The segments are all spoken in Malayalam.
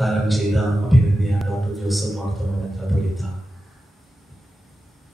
കാലം ചെയ്ത അഭിനന്ദിയാണ് ഡോക്ടർ ജോസഫ് മാർത്തോമ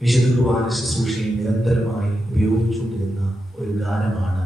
വിശുദ്ധ കുർബാന ശുശ്രൂഷയിൽ നിരന്തരമായി ഉപയോഗിച്ചുകൊണ്ടിരുന്ന ഒരു ഗാനമാണ്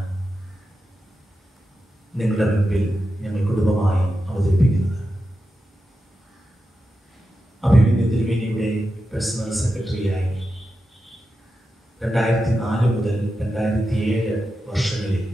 നിങ്ങളുടെ മുമ്പിൽ ഞങ്ങൾ കുടുംബമായി അവതരിപ്പിക്കുന്നത്. അഭിമന്യ തിരുമേനിയുടെ പേഴ്സണൽ സെക്രട്ടറിയായി രണ്ടായിരത്തി നാല് മുതൽ രണ്ടായിരത്തി ഏഴ് വർഷങ്ങളിൽ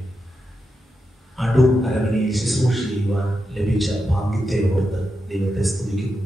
അടൂർ അരമനയിൽ ശുശ്രൂഷ ചെയ്യുവാൻ ലഭിച്ച ഭാഗ്യത്തെ ഓർത്ത് ദൈവത്തെ സ്തുതിക്കുന്നു.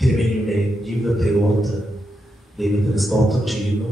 തിരുമേനിയുടെ ജീവിതത്തെ ഓർത്ത് ദൈവത്തിന് സ്തോത്രം ചെയ്യുന്നു.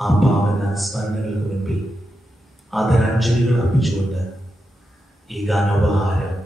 ആ പാവന സ്മരണകൾക്ക് മുൻപിൽ ആദരാഞ്ജലികൾ അർപ്പിച്ചുകൊണ്ട് ഈ ഗാനോപഹാരം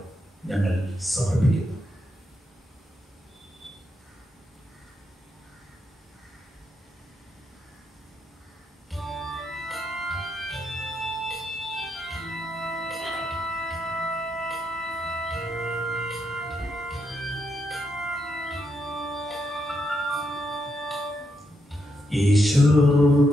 ഞങ്ങൾ സമർപ്പിക്കുന്നു. ഈശോ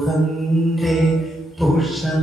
തന്റെ പുഷപാലോകേ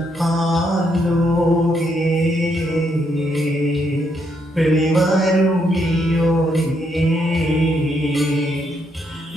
വെളിവരുമിയോനേ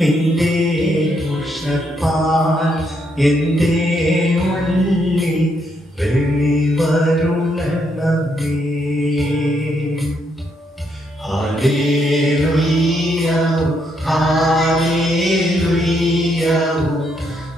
നിന്റെ പുഷപ്പാൽ എന്റെ ഉള്ളിൽ വെളിവരുളണമേ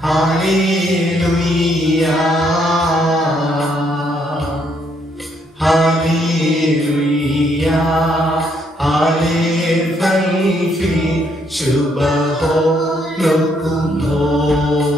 Hallelujah, Hallelujah, Shubha Ho Lokumho.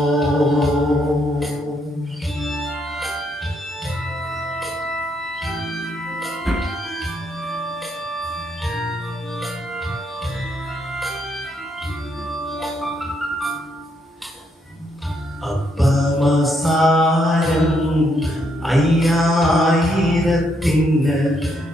അയ്യായിരത്തിന്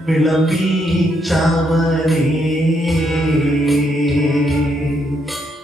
വിളമ്പിച്ചവനെ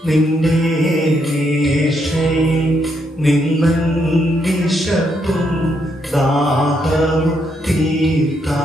നിന്റെ നിന്നൻ വിശപ്പും ദാഹവും തീർത്താ.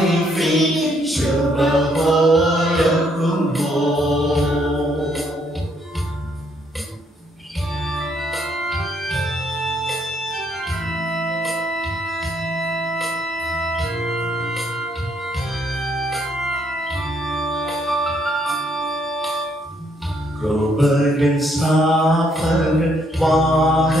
കൃപകൾ സാഫകൾ വാഹനമേറ്റി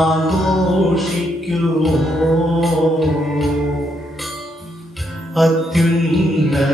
ആഘോഷിക്കുമോ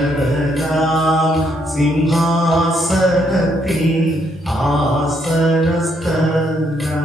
അത്യുന്നതനാം സിംഹാസനത്തിൽ ആസനസ്ഥനാ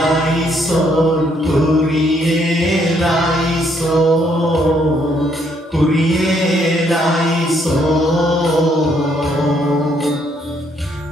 Kurielaison, Kurielaison,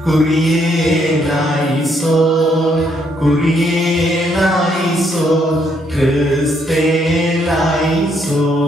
Kurie naiso, Kurie naiso, Kriste naiso.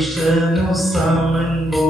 Vishnu Saman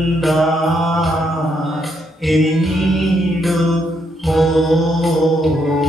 Lord.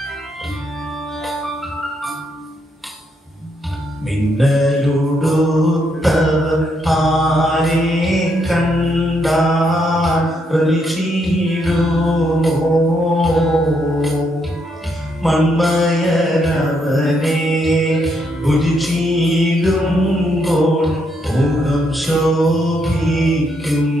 ശോഭിക്കും.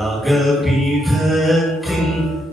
യാഗപീഠത്തിൻ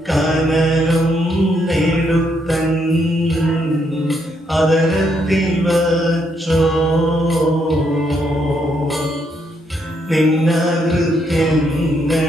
കനലും നെടുത്തൻ അതരത്തിൽ വച്ചോ. നിന്നകൃത്യങ്ങൾ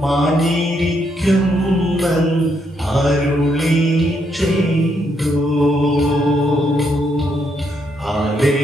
മാനിരിക്കുന്ന അരുളി ചെയ്തു. ആലേ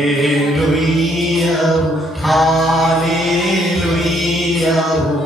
hallelujah,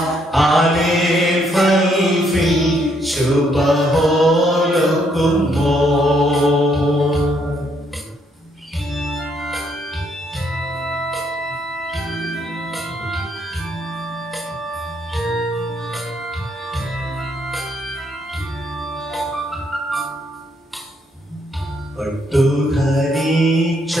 പട്ടുധരിച്ച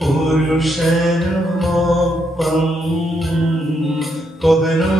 പുരുഷനോപ്പം കൊകനോ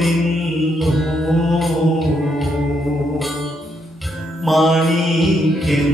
നിന്നു മാണിക്യങ്ങൾ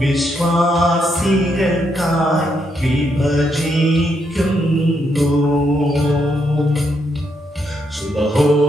വിശ്വാസികൾക്കായി വിഭജിക്കുന്നു. ശുഭഹോലക്കുമോ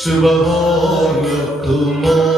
शुभो तु